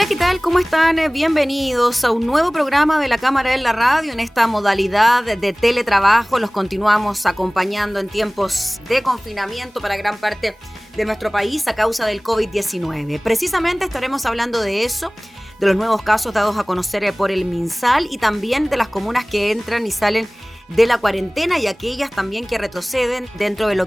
Hola, ¿qué tal? ¿Cómo están? Bienvenidos a un nuevo programa de la Cámara de la Radio en esta modalidad de teletrabajo. Los continuamos acompañando en tiempos de confinamiento para gran parte de nuestro país a causa del COVID-19. Precisamente estaremos hablando de eso, de los nuevos casos dados a conocer por el MinSal y también de las comunas que entran y salen de la cuarentena y aquellas también que retroceden dentro de lo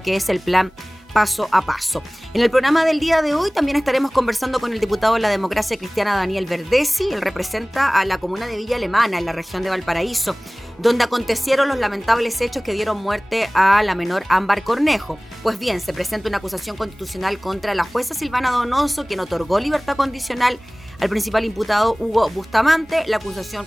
que es el plan paso a paso. En el programa del día de hoy también estaremos conversando con el diputado de la democracia cristiana Daniel Verdesi. Él representa a la comuna de Villa Alemana, en la región de Valparaíso, donde acontecieron los lamentables hechos que dieron muerte a la menor Ámbar Cornejo. Pues bien, se presenta una acusación constitucional contra la jueza Silvana Donoso, quien otorgó libertad condicional al principal imputado Hugo Bustamante. La acusación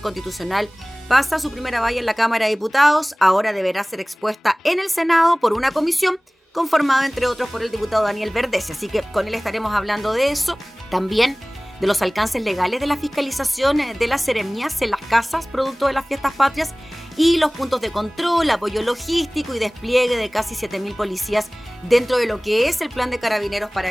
constitucional pasa su primera valla en la Cámara de Diputados, ahora deberá ser expuesta en el Senado por una comisión conformado entre otros por el diputado Daniel Verdes. Así que con él estaremos hablando de eso. También de los alcances legales de la fiscalización eh, de las seremías en las casas producto de las fiestas patrias y los puntos de control, apoyo logístico y despliegue de casi 7.000 policías dentro de lo que es el plan de carabineros para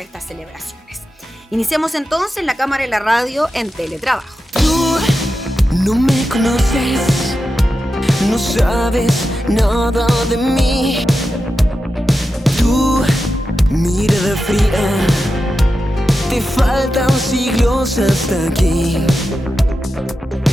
estas celebraciones. Iniciamos entonces la cámara y la radio en teletrabajo. Tú no me conoces, no sabes nada de mí mirada fría, te faltan siglos hasta aquí.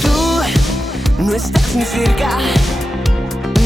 Tú no estás ni cerca,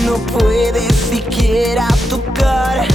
no puedes siquiera tocar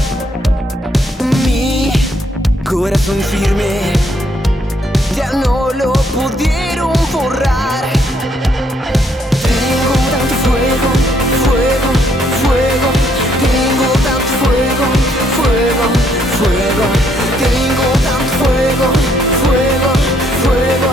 mi corazón firme. Ya no lo pudieron borrar. Tengo tanto fuego, fuego, fuego. Fuego tengo tan fuego, fuego, fuego,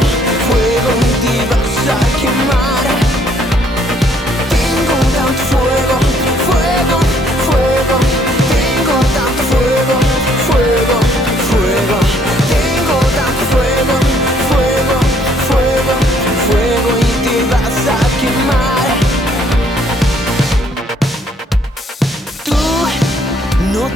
fuego te vas a quemar.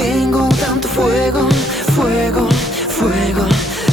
Tengo tanto fuego, fuego, fuego.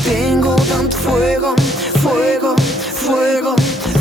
Tengo tanto fuego, fuego, fuego,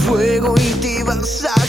fuego y te vas a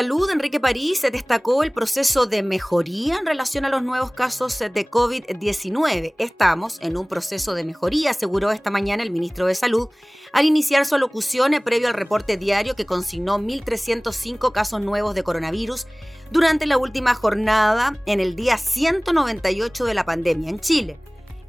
Salud, Enrique París, destacó el proceso de mejoría en relación a los nuevos casos de COVID-19. Estamos en un proceso de mejoría, aseguró esta mañana el ministro de Salud, al iniciar su alocución previo al reporte diario que consignó 1.305 casos nuevos de coronavirus durante la última jornada en el día 198 de la pandemia en Chile.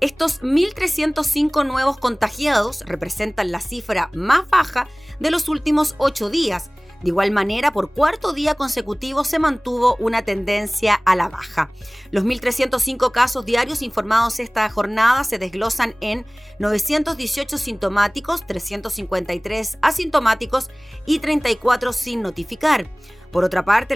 Estos 1.305 nuevos contagiados representan la cifra más baja de los últimos ocho días. De igual manera, por cuarto día consecutivo se mantuvo una tendencia a la baja. Los 1.305 casos diarios informados esta jornada se desglosan en 918 sintomáticos, 353 asintomáticos y 34 sin notificar. Por otra parte,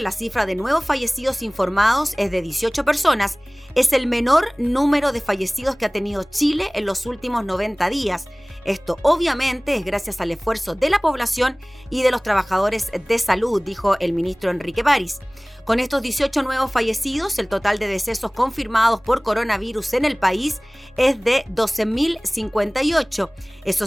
la cifra de nuevos fallecidos informados es de 18 personas. Es el menor número de fallecidos que ha tenido Chile en los últimos 90 días. Esto obviamente es gracias al esfuerzo de la población y de los trabajadores de salud, dijo el ministro Enrique París. Con estos 18 nuevos fallecidos, el total de decesos confirmados por coronavirus en el país es de 12.058. Eso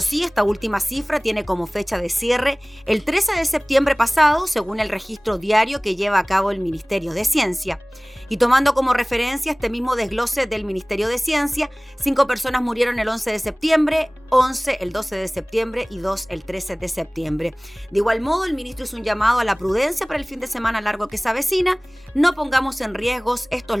sí, esta última cifra tiene como fecha de cierre el 13 de septiembre pasado, según el registro diario que lleva a cabo el Ministerio de Ciencia. Y tomando como referencia este mismo desglose del Ministerio de Ciencia, cinco personas murieron el 11 de septiembre, 11 el 12 de septiembre y 2 el 13 de septiembre. De igual modo, el ministro hizo un llamado a la prudencia para el fin de semana largo que se avecina. No pongamos en riesgos estos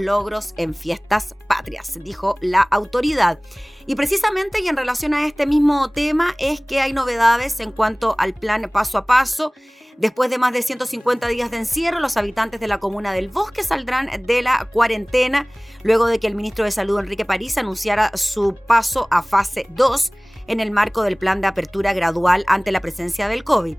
logros en fiestas patrias, dijo la autoridad. Y precisamente y en relación a este mismo tema es que hay novedades en cuanto al plan paso a paso. Después de más de 150 días de encierro, los habitantes de la comuna del Bosque saldrán de la cuarentena luego de que el ministro de Salud Enrique París anunciara su paso a fase 2 en el marco del plan de apertura gradual ante la presencia del COVID.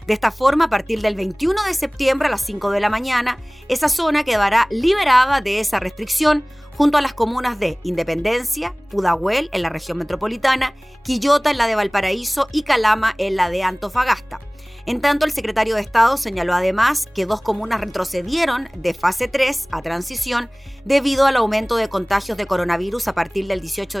De esta forma, a partir del 21 de septiembre a las 5 de la mañana, esa zona quedará liberada de esa restricción junto a las comunas de Independencia, Pudahuel en la región metropolitana, Quillota en la de Valparaíso y Calama en la de Antofagasta. En tanto, el secretario de Estado señaló además que dos comunas retrocedieron de fase 3 a transición debido al aumento de contagios de coronavirus a partir del 18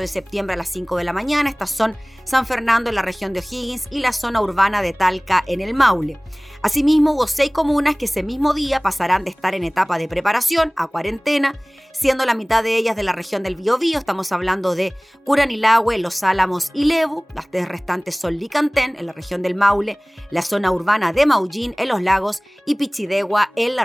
de septiembre a las 5 de la mañana. Estas son San Fernando en la región de O'Higgins y la zona urbana de Talca en el Maule. Asimismo, hubo seis comunas que ese mismo día pasarán de estar en etapa de preparación a cuarentena, siendo la mitad de ellas de la región del Biobío. Estamos hablando de Curanilahue, Los Álamos y Lebu. Las tres restantes son Licantén en la región del Maule, la zona urbana de Maullín en los lagos y Pichidegua en la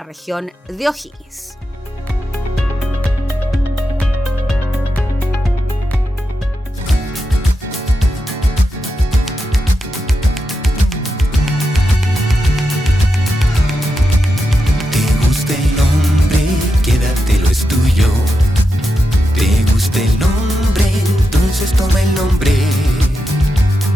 región de O'Higgins.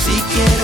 Si quieres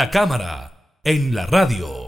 La cámara en la radio.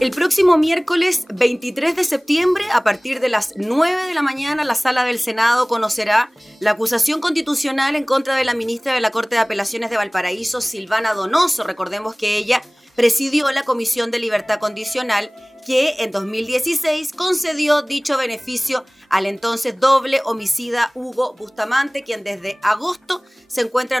El próximo miércoles 23 de septiembre, a partir de las 9 de la mañana, la sala del Senado conocerá la acusación constitucional en contra de la ministra de la Corte de Apelaciones de Valparaíso, Silvana Donoso. Recordemos que ella presidió la Comisión de Libertad Condicional que en 2016 concedió dicho beneficio al entonces doble homicida Hugo Bustamante, quien desde agosto se encuentra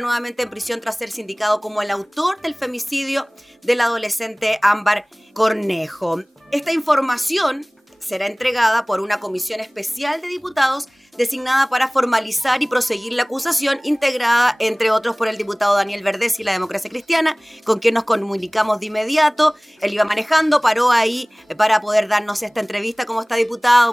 nuevamente en prisión tras ser sindicado como el autor del femicidio del adolescente Ámbar Cornejo. Esta información será entregada por una comisión especial de diputados designada para formalizar y proseguir la acusación, integrada entre otros por el diputado Daniel Verdez y la Democracia Cristiana, con quien nos comunicamos de inmediato. Él iba manejando, paró ahí para poder darnos esta entrevista. ¿Cómo está, diputado?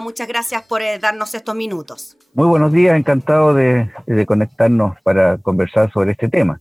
Muchas gracias por eh, darnos estos minutos. Muy buenos días, encantado de, conectarnos para conversar sobre este tema.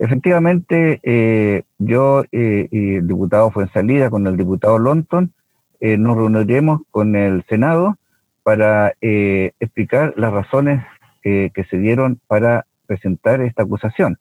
Efectivamente, eh, yo eh, y el diputado Fuensalida con el diputado Lonton eh, nos reuniremos con el Senado para eh, explicar las razones eh, que se dieron para presentar esta acusación.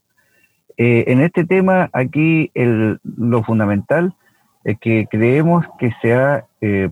Eh, en este tema, aquí lo fundamental es que creemos que se ha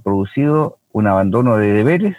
producido un abandono de deberes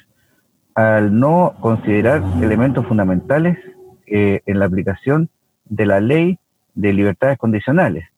al no considerar elementos fundamentales en la aplicación de la ley de libertades condicionales,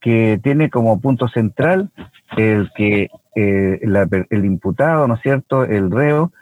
que tiene como punto central el que eh, la el imputado, ¿no es cierto?, el reo,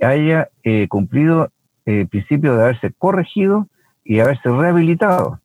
haya eh, cumplido el principio de haberse corregido y haberse rehabilitado.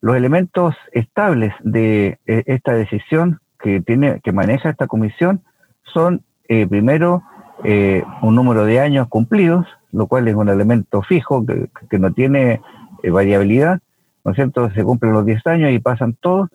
Los elementos estables de eh, esta decisión que tiene que maneja esta comisión son eh, primero eh, un número de años cumplidos, lo cual es un elemento fijo que, que no tiene eh, variabilidad, ¿no es cierto? Se cumplen los 10 años y pasan todos,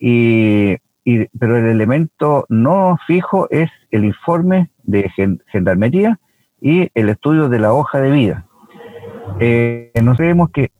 y, y- pero el elemento no fijo es el informe de gen- gendarmería y el estudio de la hoja de vida. Eh, nos creemos que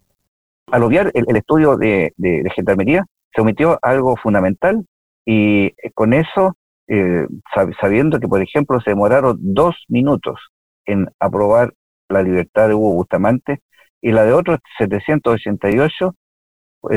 al obviar el, estudio de, de- gendarmería, se omitió algo fundamental y con eso, eh, sab- sabiendo que, por ejemplo, se demoraron dos minutos en aprobar la libertad de Hugo Bustamante y la de otros 788, eh,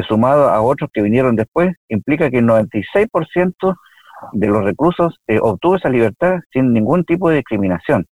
sumado a otros que vinieron después, implica que el 96% de los reclusos eh, obtuvo esa libertad sin ningún tipo de discriminación,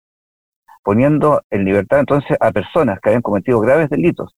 poniendo en libertad entonces a personas que habían cometido graves delitos,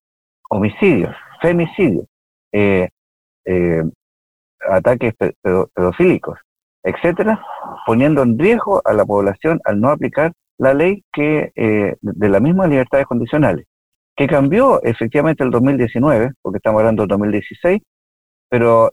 homicidios, femicidios, eh, eh, ataques pedofílicos, etcétera, poniendo en riesgo a la población al no aplicar la ley que de las mismas libertades condicionales, que cambió efectivamente el 2019, porque estamos hablando del 2016, pero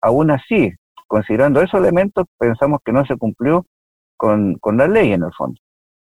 aún así considerando esos elementos, pensamos que no se cumplió con, la ley en el fondo.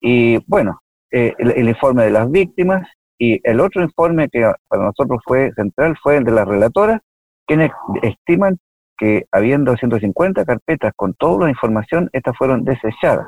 Y bueno, eh, el, informe de las víctimas y el otro informe que para nosotros fue central fue el de las relatoras, quienes estiman que habiendo 150 carpetas con toda la información, estas fueron desechadas.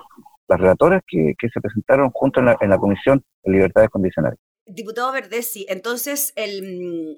Las relatoras que, se presentaron junto en la, en la Comisión de Libertades Condicionales. Diputado Verdesi, entonces el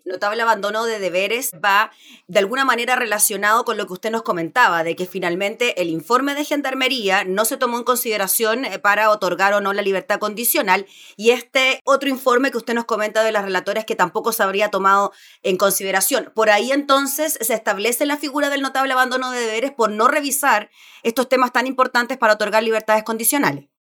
mm, notable abandono de deberes va de alguna manera relacionado con lo que usted nos comentaba, de que finalmente el informe de Gendarmería no se tomó en consideración eh, para otorgar o no la libertad condicional y este otro informe que usted nos comenta de las relatoras que tampoco se habría tomado en consideración. Por ahí entonces se establece la figura del notable abandono de deberes por no revisar estos temas tan importantes para otorgar libertades condicionales.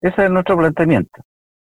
Ese es nuestro planteamiento.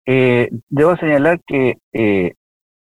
Eh, debo señalar que eh,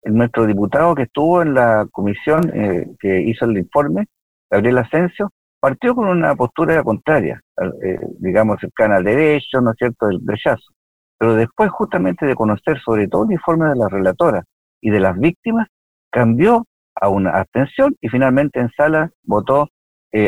nuestro diputado que estuvo en la comisión eh, que hizo el informe, Gabriel Asensio, partió con una postura contraria, eh, digamos, cercana al derecho, ¿no es cierto?, del rechazo. Pero después, justamente de conocer sobre todo el informe de la relatora y de las víctimas, cambió a una abstención y finalmente en sala votó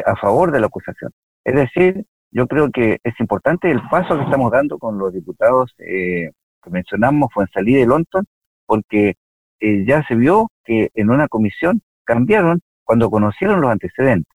a favor de la acusación. Es decir, yo creo que es importante el paso que estamos dando con los diputados eh, que mencionamos fue en salida de London, porque eh, ya se vio que en una comisión cambiaron cuando conocieron los antecedentes.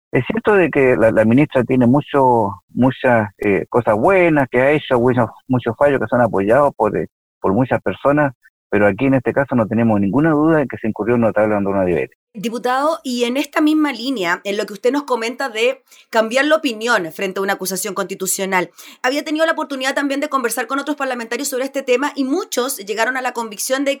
Es cierto de que la, ministra tiene mucho, muchas eh, cosas buenas que ha hecho, muchos, muchos fallos que son apoyados por, eh, por muchas personas, pero aquí en este caso no tenemos ninguna duda de que se incurrió en notable abandono de deberes. Diputado, y en esta misma línea, en lo que usted nos comenta de cambiar la opinión frente a una acusación constitucional, había tenido la oportunidad también de conversar con otros parlamentarios sobre este tema y muchos llegaron a la convicción de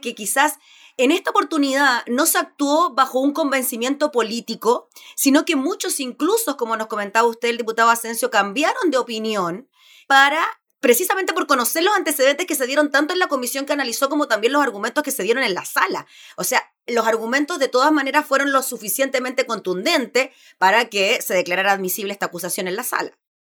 que quizás en esta oportunidad no se actuó bajo un convencimiento político, sino que muchos incluso, como nos comentaba usted, el diputado Asensio, cambiaron de opinión para precisamente por conocer los antecedentes que se dieron tanto en la comisión que analizó como también los argumentos que se dieron en la sala. O sea, los argumentos de todas maneras fueron lo suficientemente contundentes para que se declarara admisible esta acusación en la sala.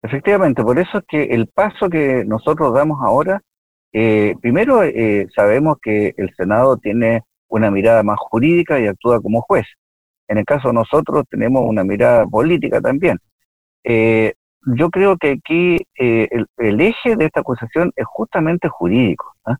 Efectivamente, por eso es que el paso que nosotros damos ahora, eh, primero eh, sabemos que el Senado tiene una mirada más jurídica y actúa como juez. En el caso de nosotros tenemos una mirada política también. Eh, yo creo que aquí el, eje de esta acusación es justamente jurídico. ¿ah?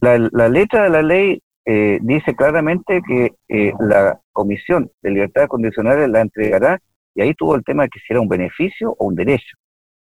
La, letra de la ley eh, dice claramente que la Comisión de Libertades Condicionales la entregará, y ahí tuvo el tema de que si era un beneficio o un derecho.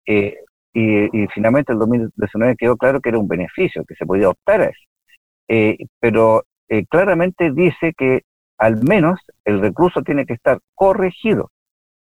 Y, y, finalmente el 2019 quedó claro que era un beneficio, que se podía optar a eso. pero claramente dice que al menos el recluso tiene que estar corregido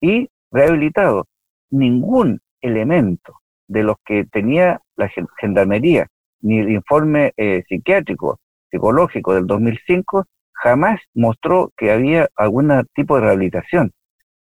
y rehabilitado. Ningún elemento de los que tenía la gendarmería, ni el informe eh, psiquiátrico, psicológico del 2005, jamás mostró que había algún tipo de rehabilitación.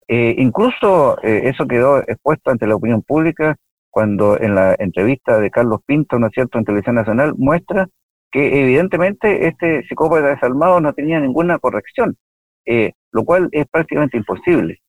Eh, incluso eh, eso quedó expuesto ante la opinión pública cuando en la entrevista de Carlos Pinto, ¿no es cierto?, en Televisión Nacional, muestra que evidentemente este psicópata desalmado no tenía ninguna corrección, lo cual es prácticamente imposible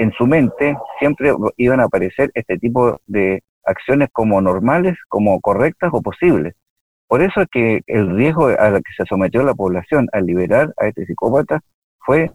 en su mente siempre iban a aparecer este tipo de acciones como normales, como correctas o posibles. Por eso es que el riesgo a la que se sometió la población al liberar a este psicópata fue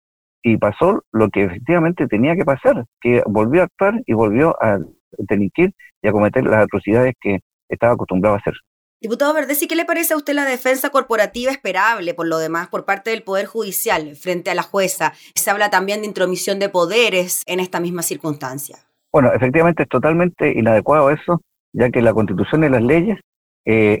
y pasó lo que efectivamente tenía que pasar, que volvió a actuar y volvió a delinquir y a cometer las atrocidades que estaba acostumbrado a hacer. Diputado Verdesi, ¿qué le parece a usted la defensa corporativa esperable, por lo demás, por parte del Poder Judicial frente a la jueza? Se habla también de intromisión de poderes en esta misma circunstancia. Bueno, efectivamente es totalmente inadecuado eso, ya que la Constitución y las leyes eh,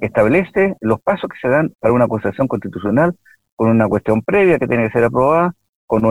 establece los pasos que se dan para una acusación constitucional con una cuestión previa que tiene que ser aprobada, con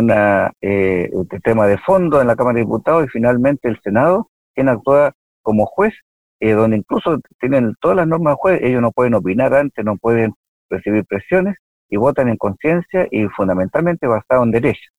eh, un tema de fondo en la Cámara de Diputados y finalmente el Senado, quien actúa como juez eh, donde incluso tienen todas las normas de juez, ellos no pueden opinar antes, no pueden recibir presiones y votan en conciencia y fundamentalmente basado en derecho.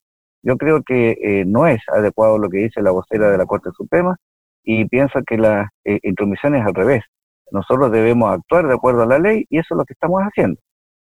Yo creo que eh, no es adecuado lo que dice la vocera de la Corte Suprema y pienso que la eh, intromisión es al revés. Nosotros debemos actuar de acuerdo a la ley y eso es lo que estamos haciendo.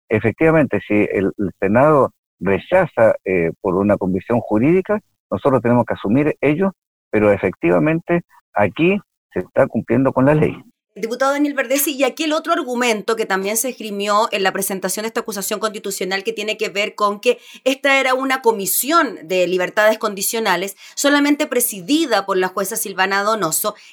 Efectivamente, si el, Senado rechaza eh, por una convicción jurídica, nosotros tenemos que asumir ello, pero efectivamente aquí se está cumpliendo con la ley. Diputado Daniel Verdesi, y aquí el otro argumento que también se esgrimió en la presentación de esta acusación constitucional que tiene que ver con que esta era una comisión de libertades condicionales solamente presidida por la jueza Silvana Donoso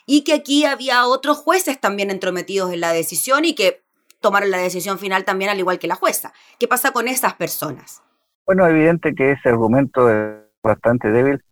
y que aquí había otros jueces también entrometidos en la decisión y que tomaron la decisión final también al igual que la jueza. ¿Qué pasa con esas personas? Bueno, evidente que ese argumento es bastante débil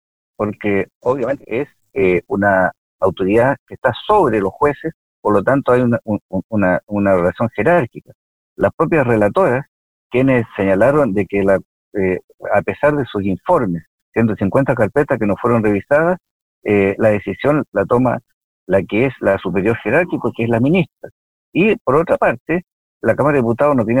porque obviamente es eh, una autoridad que está sobre los jueces por lo tanto hay una, una, una relación jerárquica. Las propias relatoras, quienes señalaron de que la, eh, a pesar de sus informes, 150 carpetas que no fueron revisadas, eh, la decisión la toma la que es la superior jerárquico, que es la ministra. Y por otra parte, la Cámara de Diputados no tiene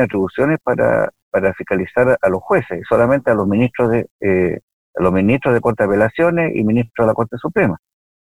atribuciones para, para fiscalizar a los jueces, solamente a los ministros de eh, a los ministros de Corte de Apelaciones y ministros de la Corte Suprema.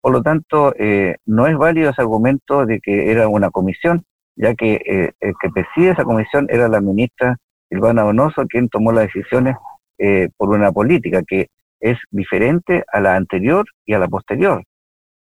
Por lo tanto, eh, no es válido ese argumento de que era una comisión, ya que eh, el que preside esa comisión era la ministra Silvana Donoso, quien tomó las decisiones eh, por una política que es diferente a la anterior y a la posterior,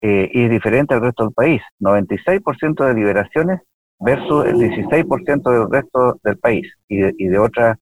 y es diferente al resto del país. 96% de liberaciones versus el 16% del resto del país y de, y de otros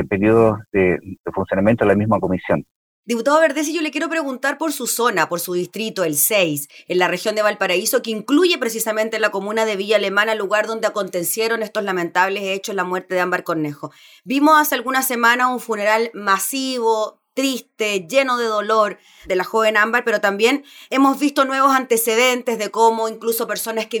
periodos de funcionamiento de la misma comisión. Diputado Verdesi, yo le quiero preguntar por su zona, por su distrito, el 6, en la región de Valparaíso, que incluye precisamente la comuna de Villa Alemana, lugar donde acontecieron estos lamentables hechos, la muerte de Ámbar Cornejo. Vimos hace algunas semanas un funeral masivo, triste, lleno de dolor de la joven Ámbar, pero también hemos visto nuevos antecedentes de cómo incluso personas que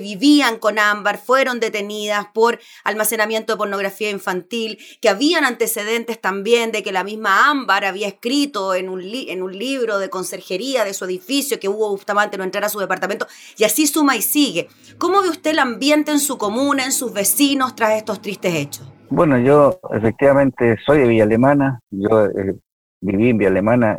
vivían con Ámbar fueron detenidas por almacenamiento de pornografía infantil, que habían antecedentes también de que la misma Ámbar había escrito en un, en un libro de conserjería de su edificio que Hugo Bustamante no entrara a su departamento, y así suma y sigue. ¿Cómo ve usted el ambiente en su comuna, en sus vecinos tras estos tristes hechos? Bueno, yo efectivamente soy de Villa Alemana, yo eh, viví en Villa Alemana,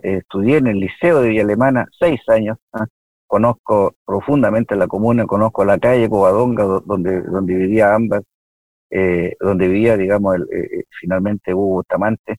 estudié en el Liceo de Villa Alemana seis años, conozco profundamente la comuna, conozco la calle Covadonga, donde, donde vivía ambas, eh, donde vivía, digamos, el, eh, eh, finalmente Hugo Bustamante,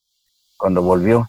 cuando volvió.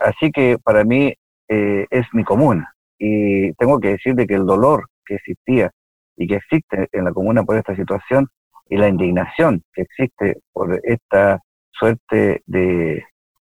así que para mí es mi comuna. Y tengo que decir de que el dolor que existía y que existe en la comuna por esta situación y la indignación que existe por esta suerte de,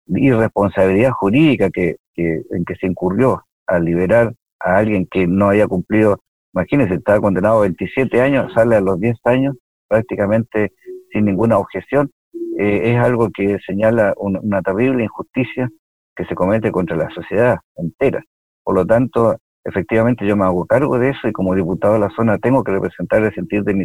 irresponsabilidad jurídica que, en que se incurrió al liberar a alguien que no haya cumplido, imagínense, estaba condenado a 27 años, sale a los 10 años prácticamente sin ninguna objeción, eh, es algo que señala una terrible injusticia que se comete contra la sociedad entera. Por lo tanto, efectivamente yo me hago cargo de eso y como diputado de la zona tengo que representar el sentir de mi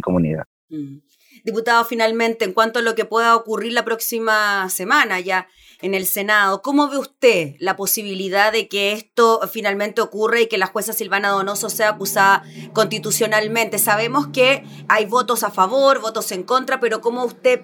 comunidad. Mm. Diputado, finalmente, en cuanto a lo que pueda ocurrir la próxima semana ya en el Senado, ¿cómo ve usted la posibilidad de que esto finalmente ocurra y que la jueza Silvana Donoso sea acusada constitucionalmente? Sabemos que hay votos a favor, votos en contra, pero ¿cómo usted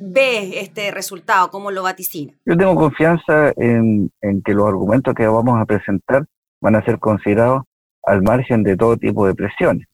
ve este resultado? ¿Cómo lo vaticina? Yo tengo confianza en, que los argumentos que vamos a presentar van a ser considerados al margen de todo tipo de presiones.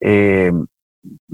Eh,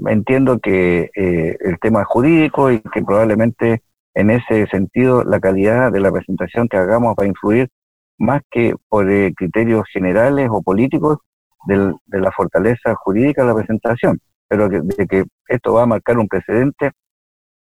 entiendo que eh, el tema es jurídico y que probablemente en ese sentido la calidad de la presentación que hagamos va a influir más que por eh, criterios generales o políticos de la fortaleza jurídica de la presentación, pero que, de que esto va a marcar un precedente,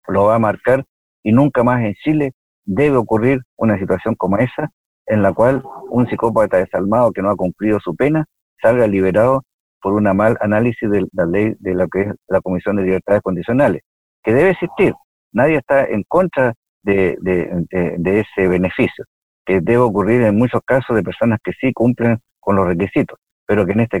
lo va a marcar y nunca más en Chile debe ocurrir una situación como esa en la cual un psicópata desalmado que no ha cumplido su pena salga liberado por una mal análisis de la ley de lo que es la Comisión de Libertades Condicionales, que debe existir. Nadie está en contra de, de, ese beneficio, que debe ocurrir en muchos casos de personas que sí cumplen con los requisitos, pero que en este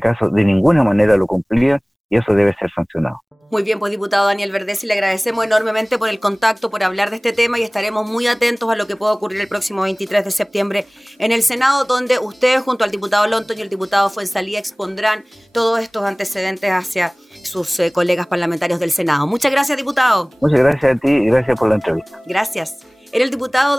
caso de ninguna manera lo cumplía y eso debe ser sancionado. Muy bien, pues diputado Daniel Verdesi, le agradecemos enormemente por el contacto, por hablar de este tema y estaremos muy atentos a lo que pueda ocurrir el próximo 23 de septiembre en el Senado, donde ustedes junto al diputado Lonton y el diputado Fuensalía expondrán todos estos antecedentes hacia sus eh, colegas parlamentarios del Senado. Muchas gracias, diputado. Muchas gracias a ti y gracias por la entrevista. Gracias. Era el diputado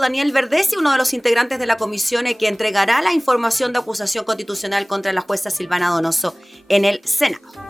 Daniel Verdesi, uno de los integrantes de la comisión que entregará la información de acusación constitucional contra la jueza Silvana Donoso en el Senado.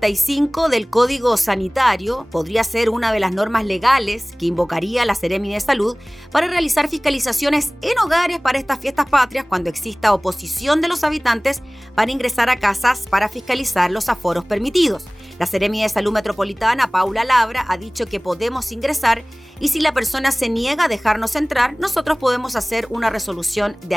155 del Código Sanitario podría ser una de las normas legales que invocaría la Seremi de Salud para realizar fiscalizaciones en hogares para estas fiestas patrias cuando exista oposición de los habitantes para ingresar a casas para fiscalizar los aforos permitidos. La Seremi de Salud Metropolitana, Paula Labra, ha dicho que podemos ingresar y si la persona se niega a dejarnos entrar, nosotros podemos hacer una resolución de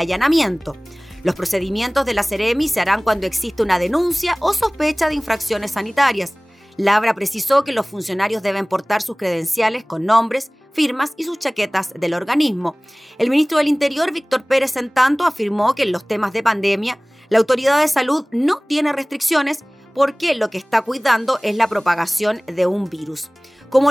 allanamiento. Los procedimientos de la Ceremi se harán cuando existe una denuncia o sospecha de infracciones sanitarias. Labra precisó que los funcionarios deben portar sus credenciales con nombres, firmas y sus chaquetas del organismo. El ministro del Interior, Víctor Pérez, en tanto, afirmó que en los temas de pandemia, la autoridad de salud no tiene restricciones, porque lo que está cuidando es la propagación de un virus. ¿Cómo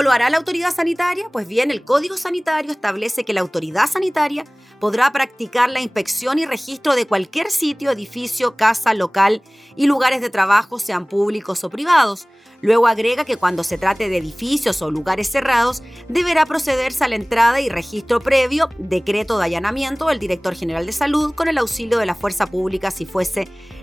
lo hará la autoridad sanitaria? Pues bien, el Código Sanitario establece que la autoridad sanitaria podrá practicar la inspección y registro de cualquier sitio, edificio, casa, local y lugares de trabajo, sean públicos o privados. Luego agrega que cuando se trate de edificios o lugares cerrados, deberá procederse a la entrada y registro previo, decreto de allanamiento del director general de salud con el auxilio de la fuerza pública si fuese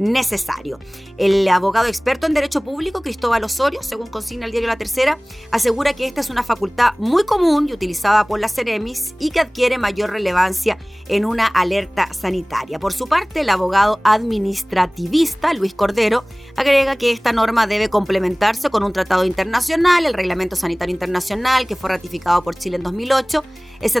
necesario. El abogado experto en derecho público, Cristóbal Osorio, según consigna el diario La Tercera, asegura que esta es una facultad muy común y utilizada por las Ceremis y que adquiere mayor relevancia en una alerta sanitaria. Por su parte, el abogado administrativista, Luis Cordero, agrega que esta norma debe complementarse con un tratado internacional, el Reglamento Sanitario Internacional, que fue ratificado por Chile en 2008. Ese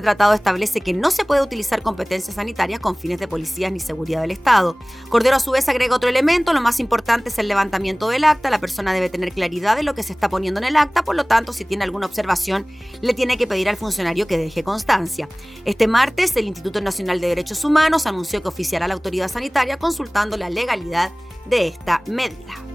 tratado establece que no se puede utilizar competencias sanitarias con fines de policías ni seguridad del Estado. Cordero a su vez agrega otro elemento, lo más importante es el levantamiento del acta, la persona debe tener claridad de lo que se está poniendo en el acta, por lo tanto, si tiene alguna observación, le tiene que pedir al funcionario que deje constancia. Este martes, el Instituto Nacional de Derechos Humanos anunció que oficiará la autoridad sanitaria consultando la legalidad de esta medida.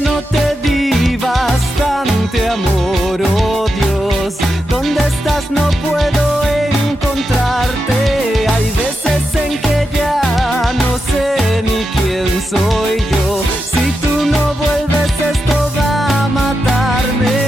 No te di bastante amor, oh Dios. ¿Dónde estás? No puedo encontrarte. Hay veces en que ya no sé ni quién soy yo. Si tú no vuelves, esto va a matarme.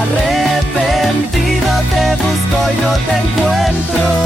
Arrepentido te busco y no te encuentro.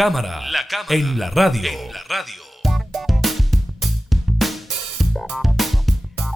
La cámara, en la radio.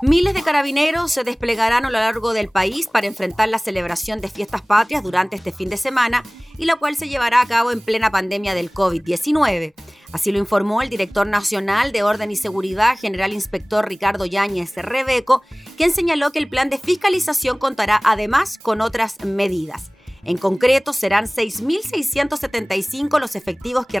Miles de carabineros se desplegarán a lo largo del país para enfrentar la celebración de fiestas patrias durante este fin de semana y la cual se llevará a cabo en plena pandemia del COVID-19. Así lo informó el director nacional de Orden y Seguridad, general inspector Ricardo Yáñez Rebeco, quien señaló que el plan de fiscalización contará además con otras medidas. En concreto, serán 6.675 los efectivos que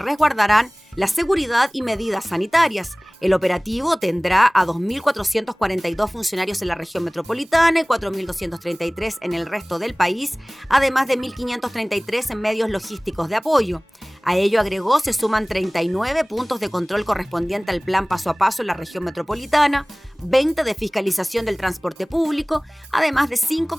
resguardarán la seguridad y medidas sanitarias. El operativo tendrá a 2.442 funcionarios en la región metropolitana y 4.233 en el resto del país, además de 1.533 en medios logísticos de apoyo. A ello agregó se suman 39 puntos de control correspondiente al plan paso a paso en la región metropolitana, 20 de fiscalización del transporte público, además de 5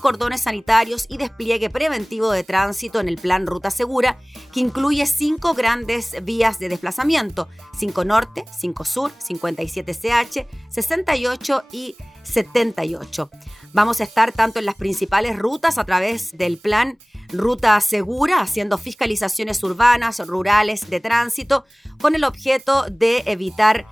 cordones sanitarios y despliegue preventivo de tránsito en el plan Ruta Segura, que incluye 5 grandes vías de desplazamiento, 5 Norte, 5 Sur, 57CH, 68 y 78. Vamos a estar tanto en las principales rutas a través del plan Ruta Segura, haciendo fiscalizaciones urbanas, rurales, de tránsito, con el objeto de evitar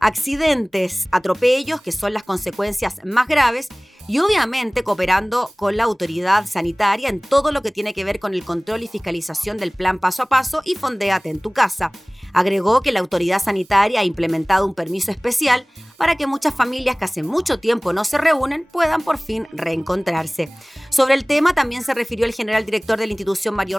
accidentes, atropellos, que son las consecuencias más graves, y obviamente cooperando con la autoridad sanitaria en todo lo que tiene que ver con el control y fiscalización del plan paso a paso y fondéate en tu casa. Agregó que la autoridad sanitaria ha implementado un permiso especial para que muchas familias que hace mucho tiempo no se reúnen puedan por fin reencontrarse. Sobre el tema también se refirió el general director de la institución Mario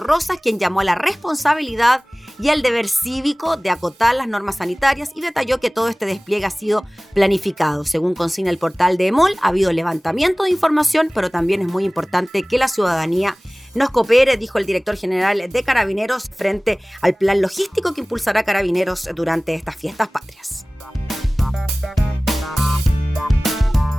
Rosas, quien llamó a la responsabilidad y al deber cívico de acotar las normas sanitarias y detalló que todo este despliegue ha sido planificado. Según consigna el portal de EMOL, ha habido levantamiento de información, pero también es muy importante que la ciudadanía nos coopere, dijo el director general de Carabineros, frente al plan logístico que impulsará Carabineros durante estas fiestas patrias.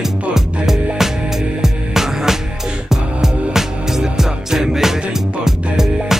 Importe. Ajá. Ah, it's the top 10, baby. Importe.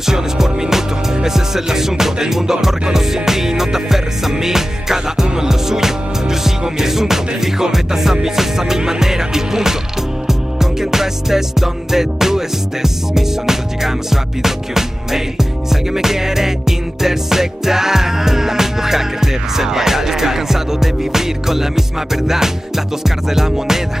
Por minuto, ese es el asunto. El mundo corre con o sin ti, no te aferres a mí. Cada uno en lo suyo, yo sigo mi asunto. Te fijo metas ambiciosas a mi manera y punto. Con quien tú estés, donde tú estés. Mi sonido llega más rápido que un mail. Y si alguien me quiere intersectar, un amigo hacker debe ser legal. Estoy cansado de vivir con la misma verdad. Las dos caras de la moneda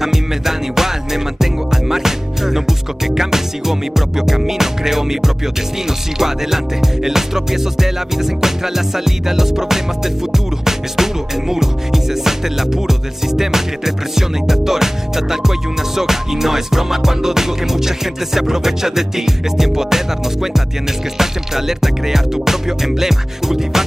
a mí me dan igual. Me mantengo al margen. No busco que cambie, sigo mi propio camino. Creo mi propio destino, sigo adelante. En los tropiezos de la vida se encuentra la salida. Los problemas del futuro es duro el muro. Incesante el apuro del sistema que te presiona y te atora. Trata al cuello una soga. Y no es broma cuando digo que mucha gente se aprovecha de ti. Es tiempo de darnos cuenta, tienes que estar siempre alerta, crear tu propio emblema, cultivar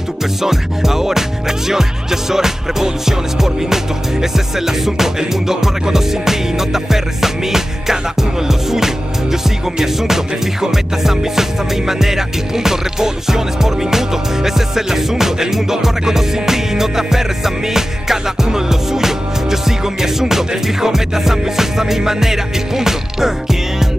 tu persona. Ahora reacciona, ya es hora, revoluciones por minuto. Ese es el asunto, el mundo corre cuando sin ti. No te aferres a mí, cada uno en lo suyo. Yo sigo mi asunto, me fijo metas ambiciosas a mi manera y punto. Revoluciones por minuto, ese es el asunto. El mundo corre cuando sin ti. No te aferres a mí, cada uno en lo suyo. Yo sigo mi asunto, me fijo metas ambiciosas a mi manera y punto. ¿Quién,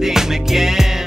dime quién,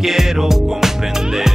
quiero comprender.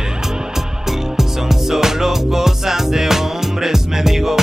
Son solo cosas de hombres, me digo.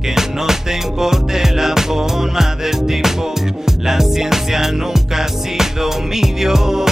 Que no te importe la forma del tipo. La ciencia nunca ha sido mi Dios.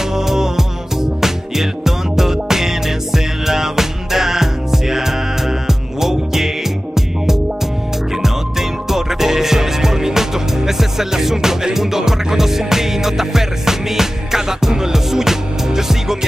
Y el tonto tienes en la abundancia. Wow, yeah. Que no te importe. Revoluciones por minuto, ese es el asunto.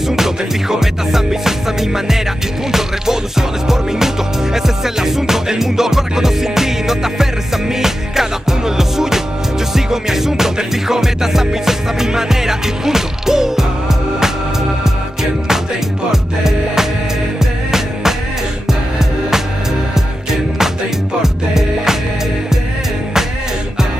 Asunto, me fijo metas ambiciosas a mi manera y punto. Revoluciones por minuto, ese es el asunto. El mundo corre cuando sin ti, no te aferres a mí, cada uno en lo suyo. Yo sigo mi asunto, me fijo metas ambiciosas a mi manera y punto.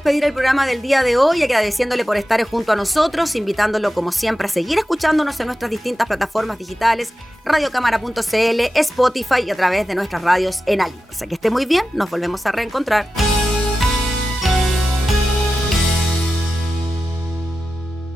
Despedir el programa del día de hoy, agradeciéndole por estar junto a nosotros, invitándolo como siempre a seguir escuchándonos en nuestras distintas plataformas digitales, radiocámara.cl, Spotify y a través de nuestras radios en Alianza. Que esté muy bien, nos volvemos a reencontrar.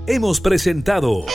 Hemos presentado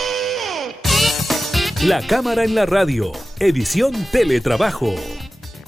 La Cámara en la Radio, edición Teletrabajo